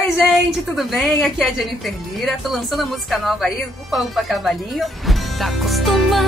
Oi, gente, tudo bem? Aqui é a Jennifer Lira. Tô lançando a música nova aí, Upa Upa Cavalinho. Tá acostumado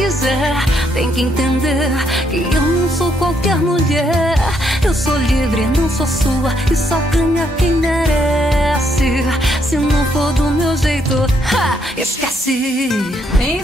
quiser. Tem que entender que eu não sou qualquer mulher. Eu sou livre, não sou sua e só ganha quem merece. Se não for do meu jeito, ha, esquece.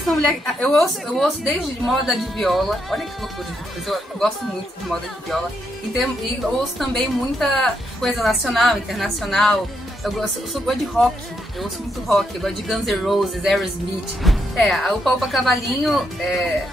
Mulher. Eu ouço, eu ouço desde moda de viola. Olha que loucura de coisa. Eu gosto muito de moda de viola. E, tem, e ouço também muita coisa nacional, internacional. Eu, gosto, eu sou boa de rock, eu ouço muito rock, eu gosto de Guns N' Roses, Aerosmith. É, o Palpa Cavalinho, é,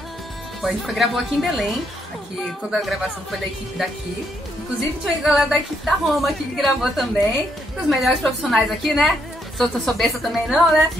a gente foi, gravou aqui em Belém, aqui, toda a gravação foi da equipe daqui. Inclusive tinha a galera da equipe da Roma aqui que gravou também. Os melhores profissionais aqui, né? Sou, sou besta também não, né?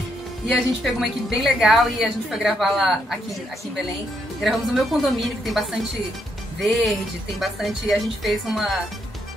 E a gente pegou uma equipe bem legal e a gente foi gravar lá aqui, aqui em Belém. Gravamos no meu condomínio, que tem bastante verde, tem bastante. A gente fez uma,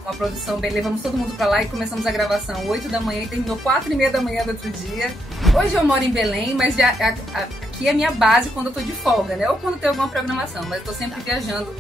uma produção bem. Levamos todo mundo pra lá e começamos a gravação 8 da manhã e terminou 4 e meia da manhã do outro dia. Hoje eu moro em Belém, mas a, a, aqui é a minha base quando eu tô de folga, né? Ou quando tem alguma programação, mas eu tô sempre viajando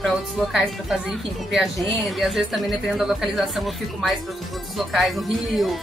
para outros locais para fazer, enfim, cumprir agenda. E às vezes também, dependendo da localização, eu fico mais para outros locais no Rio,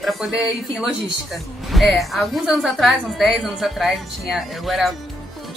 para poder, enfim, logística. É, alguns anos atrás, uns 10 anos atrás, eu tinha, eu era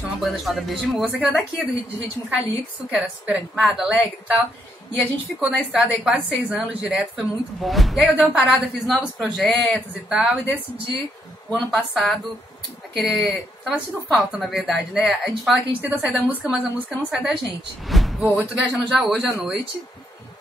tinha uma banda chamada Beijo de Moça, que era daqui, do, de ritmo calypso, que era super animado, alegre e tal. E a gente ficou na estrada aí quase seis anos direto, foi muito bom. E aí eu dei uma parada, fiz novos projetos e tal, e decidi o ano passado a querer. Tava sentindo falta, na verdade, né? A gente fala que a gente tenta sair da música, mas a música não sai da gente. Vou, eu tô viajando já hoje à noite.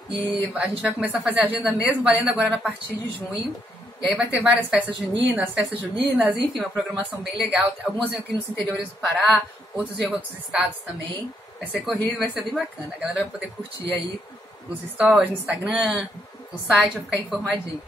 E a gente vai começar a fazer a agenda mesmo, valendo agora a partir de junho. E aí vai ter várias festas juninas, festas juninas, enfim, uma programação bem legal. Algumas aqui nos interiores do Pará, outros em outros estados também. Vai ser corrido, vai ser bem bacana. A galera vai poder curtir aí nos stories, no Instagram, no site, vai ficar informadinho.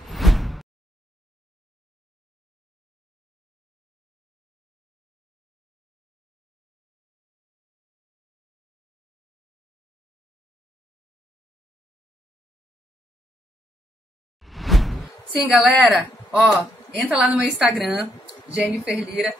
Sim, galera, ó, entra lá no meu Instagram, Jennifer Lira,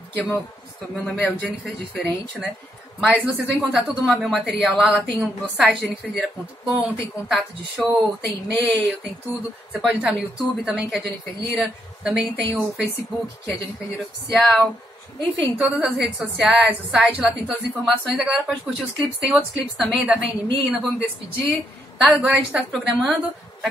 porque meu, meu nome é Jennifer Diferente, né? Mas vocês vão encontrar todo o meu material lá. Lá tem o meu site, jenniferlira.com, tem contato de show, tem e-mail, tem tudo. Você pode entrar no YouTube também, que é Jennifer Lira. Também tem o Facebook, que é Jennifer Lira Oficial. Enfim, todas as redes sociais, o site, lá tem todas as informações. A galera pode curtir os clipes. Tem outros clipes também da Vem em Mim, não vou me despedir. Tá? Agora a gente está programando para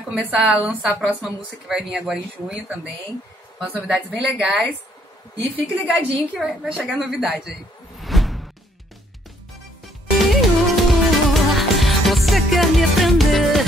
começar a lançar a próxima música que vai vir agora em junho também. Umas novidades bem legais. E fique ligadinho que vai, vai chegar novidade aí. Você quer me prender, mas tem que